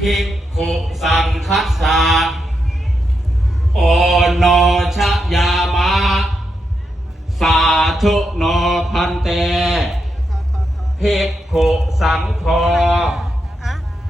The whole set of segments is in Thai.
ภิกขุสังคัสสะโอนอชยามะ สาธุโนพันเตภิกขุสังโฆ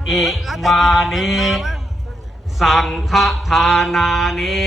อิมานิสังฆทานานิ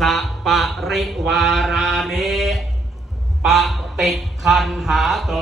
สัปริวารานิปฏิคันหาโต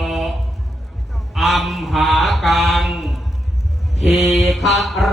อัมหากัง ทีฆ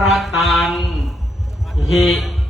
รตังหิ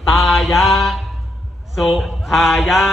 ตายะ สุขายะ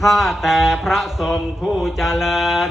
ข้าแต่พระสงฆ์ผู้เจริญ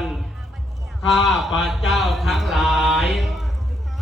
ข้าพระเจ้าทั้งหลาย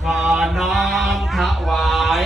ขอน้อมถวาย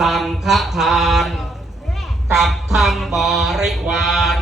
สังฆทาน กับทั้งบริวาร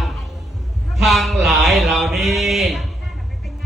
ทั้งหลายเหล่านี้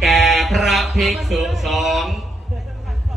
แก่พระภิกษุสงฆ์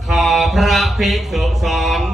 ขอพระภิกษุสงฆ์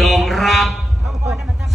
จงรับ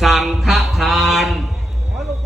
สังฆทาน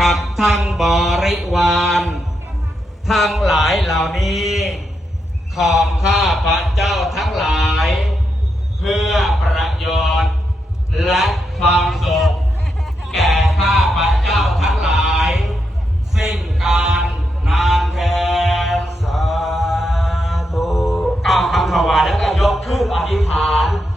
กับทั้งบริวาร ทั้งหลายเหล่านี้ ของข้าพระเจ้าทั้งหลาย เพื่อประโยชน์และความสุข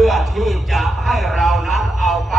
พื่อที่จะให้เรานั้นเอาไป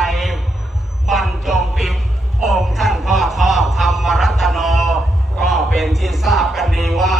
บรรจงปิดองค์ท่านพ่อท่อธรรมรัตโน ก็เป็นที่ทราบกันดีว่า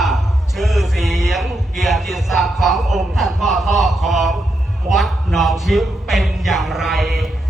ชื่อเสียงเกียรติศักดิ์ขององค์ท่านพ่อท่อของวัดหนองชิปเป็นอย่างไร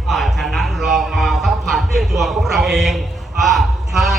อ่าฉะนั้นลองมาสัมผัสด้วยตัวของเราเองอ่าถ้า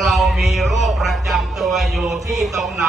เรามีโรคประจำตัวอยู่ที่ตรงไหน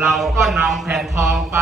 เราก็นำแผ่นทองไป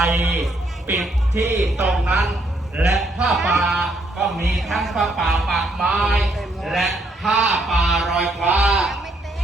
ปิดที่ตรงนั้น และผ้าป่าก็มีทั้งผ้าป่าปากไม้ และผ้าป่ารอยฟ้า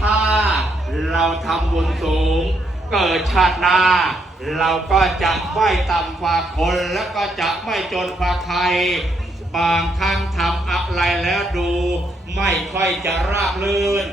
ถ้าเราทำบุญสูง เกิดชาติหน้า เราก็จะไม่ต่ำกว่าคนและก็จะไม่จนกว่าใครบางครั้งทำอะไรแล้วดู ไม่ค่อยจะราบรื่น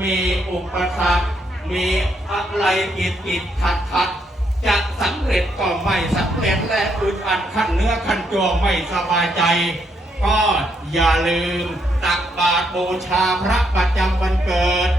มีอุปสรรคมีอะไรกิดกิดขัดขัด สำเร็จก็ไม่สำเร็จและอึดอัดขั้นเนื้อขั้นตัวไม่สบายใจ ก็อย่าลืมตักบาตรบูชาพระประจำวันเกิด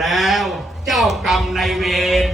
แล้วเจ้ากรรมในเวร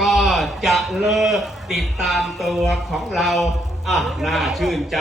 ก็จะเลิกติดตามตัวของเราอะน่าชื่นใจ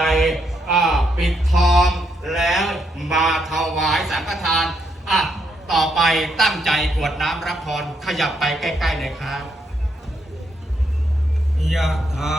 อะปิดทองแล้วมาถวายสังฆทานอะต่อไปตั้งใจกวดน้ำรับพรขยับไปใกล้ๆหน่อยครับ ยะถา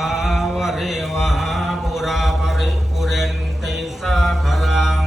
วริวหาปุราปริปุเรนติสาคารัง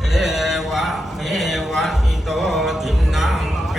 เอวะเมวะอิโตทินังเป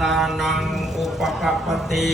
ตานังอุปกัปปติ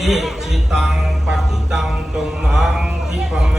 อิจิตังปฏิตังตุมหังทิปเม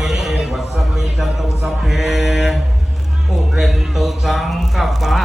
วัสมิจตุสเพ อุเรนตุสังกปา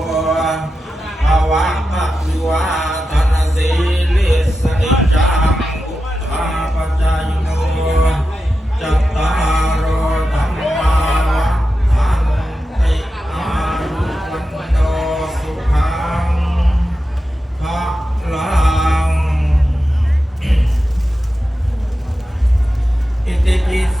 ติปิโส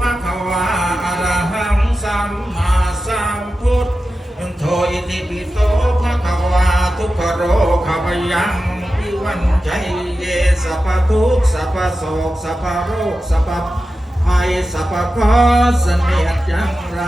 ภะคะวาอะระหังสัมมาสัมพุทโธอิติปิโสภะคะวาทุกขโรขพยังวิวันใจเยสัพพทุกสัพพโศกสัพพโรคสัพพภัยสัพพะเสนียดจังไร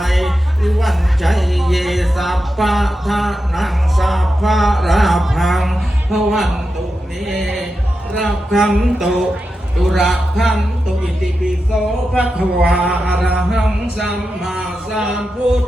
วิวันใจเยสัพพะทานังสัพพะราพังพวันตุเมรักขันตุตุระขัน ติปิโสภะคะวาอะระหังสัมมาสัมพุท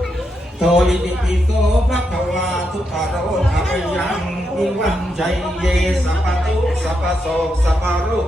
โธอิติปิโสภะคะวาทุกขโรขะยังวิวันใจเยสัพพทุสัพโสสัพรุ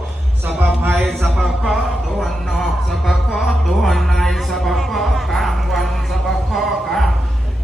สัพภัยสัพพเคราะห์ตัวนอกสัพพเคราะห์ตัวในสัพพเคราะห์กลางวันสัพพเคราะห์กลาง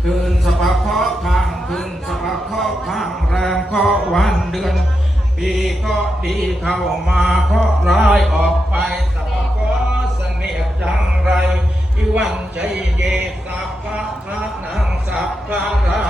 คืนสัพพเคราะห์ข้างคืนสัพพเคราะห์ข้างแรมเคราะห์วันเดือนปีก็ดีเข้ามาเคราะร้ายออกไป วันชัยเยสัพพะนังสัพพะระ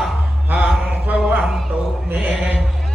พังพวันตุเม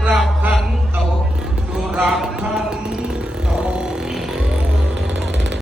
รักขันตุสุรักขัน